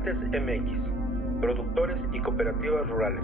MX, productores y cooperativas rurales,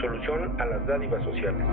solución a las dádivas sociales.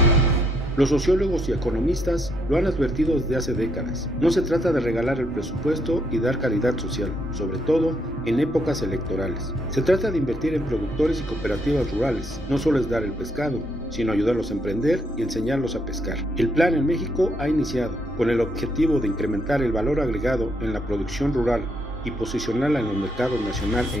Los sociólogos y economistas lo han advertido desde hace décadas. No se trata de regalar el presupuesto y dar calidad social, sobre todo en épocas electorales. Se trata de invertir en productores y cooperativas rurales. No solo es dar el pescado, sino ayudarlos a emprender y enseñarlos a pescar. El plan en México ha iniciado con el objetivo de incrementar el valor agregado en la producción rural y posicionarla en los mercados nacional e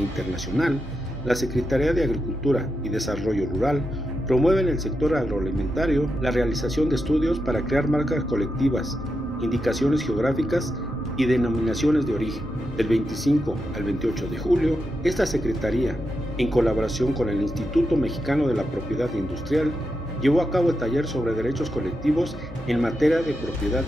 internacional. La Secretaría de Agricultura y Desarrollo Rural Promueve en el sector agroalimentario la realización de estudios para crear marcas colectivas, indicaciones geográficas y denominaciones de origen. Del 25 al 28 de julio, esta Secretaría, en colaboración con el Instituto Mexicano de la Propiedad Industrial, llevó a cabo el taller sobre derechos colectivos en materia de propiedad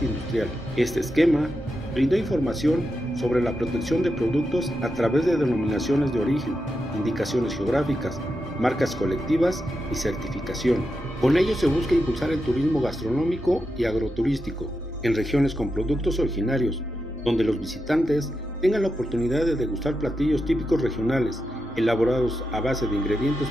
industrial. Este esquema brindó información sobre la protección de productos a través de denominaciones de origen, indicaciones geográficas, marcas colectivas y certificación. Con ello se busca impulsar el turismo gastronómico y agroturístico en regiones con productos originarios, donde los visitantes tengan la oportunidad de degustar platillos típicos regionales elaborados a base de ingredientes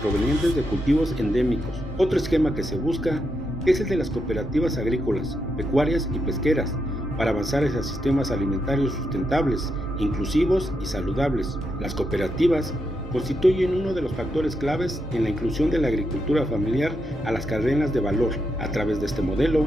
provenientes de cultivos endémicos. Otro esquema que se busca es el de las cooperativas agrícolas, pecuarias y pesqueras, para avanzar hacia sistemas alimentarios sustentables, inclusivos y saludables. Las cooperativas constituyen uno de los factores claves en la inclusión de la agricultura familiar a las cadenas de valor. A través de este modelo,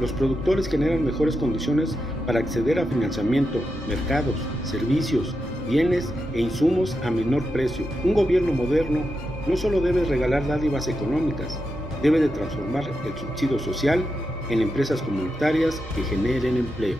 los productores generan mejores condiciones para acceder a financiamiento, mercados, servicios, bienes e insumos a menor precio. Un gobierno moderno no solo debe regalar dádivas económicas, debe de transformar el subsidio social en empresas comunitarias que generen empleo.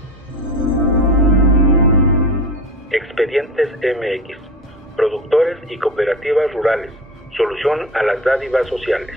Expedientes MX productores y cooperativas rurales, solución a las dádivas sociales.